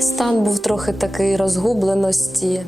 Стан був трохи такий розгубленості,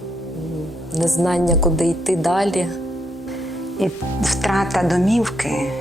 незнання, куди йти далі. І втрата домівки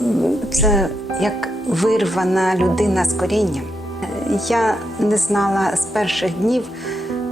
ну, це як вирвана людина з корінням. Я не знала з перших днів,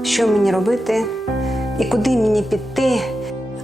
що мені робити і куди мені піти.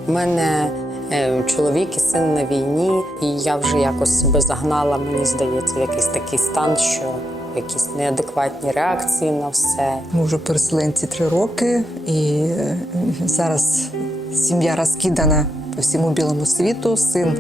У мене е, чоловік і син на війні, і я вже якось себе загнала, мені здається, в якийсь такий стан, що якісь неадекватні реакції на все. Вже переселенці три роки, і е, зараз сім'я розкидана по всьому білому світу. Син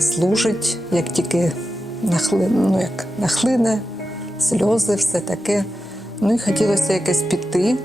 служить, як тільки нахли, ну, як нахлине, сльози, все таке. Ну і хотілося якось піти,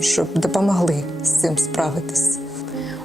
щоб допомогли з цим справитись.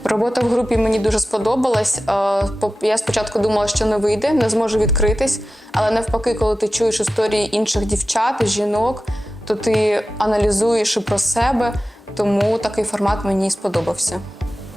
Робота в групі мені дуже сподобалась. Е, Я спочатку думала, що не вийде, не зможу відкритись. Але навпаки, коли ти чуєш історії інших дівчат, жінок, то ти аналізуєш і про себе. Тому такий формат мені сподобався.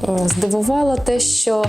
М, Здивувало те, що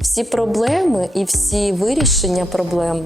всі проблеми і всі вирішення проблем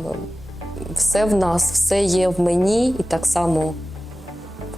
все в нас, все є в мені і так само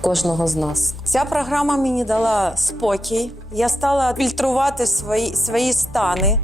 кожного з нас. Ця програма мені дала спокій. Я стала фільтрувати свої, свої стани.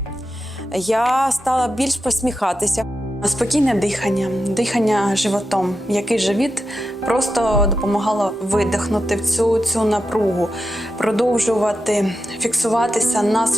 Я стала більш посміхатися. Спокійне дихання, дихання животом, який живіт просто допомагало видихнути в цю, цю напругу, продовжувати фіксуватися на,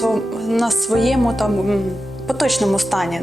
на своєму там поточному стані.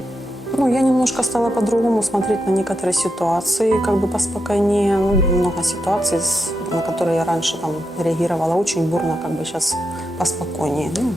Ну, я немножко стала по-другому смотреть на некоторые ситуации, как бы поспокойнее. Ну, много ситуаций, с- на которые я раньше там реагировала очень бурно, как бы сейчас поспокойнее. Ну,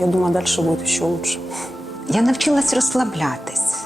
я думаю, дальше будет еще лучше. Я навчилась розслаблятись.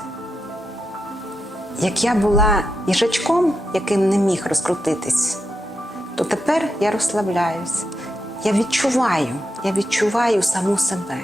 Як я була їжачком, яким не міг розкрутитись, то тепер я розслабляюсь. Я відчуваю, я відчуваю саму себе.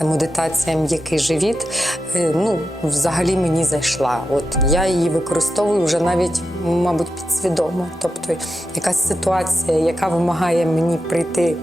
Медитація м'який живіт, е, ну, взагалі мені зайшла. От я її використовую вже навіть, мабуть, підсвідомо. Тобто, якась ситуація, яка вимагає мені прийти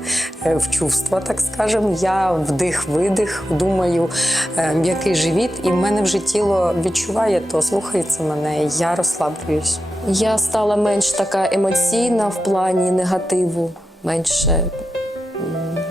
е, в чувство, так скажемо, я вдих-видих, думаю, е, м'який живіт, і в мене вже тіло відчуває то, слухається мене, я розслаблююсь. Я стала менш така емоційна в плані негативу, менше,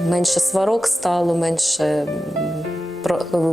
менше сварок стало, менше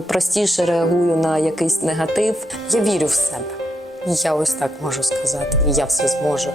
простіше реагую на якийсь негатив. Я вірю в себе. Я ось так можу сказати, і я все зможу.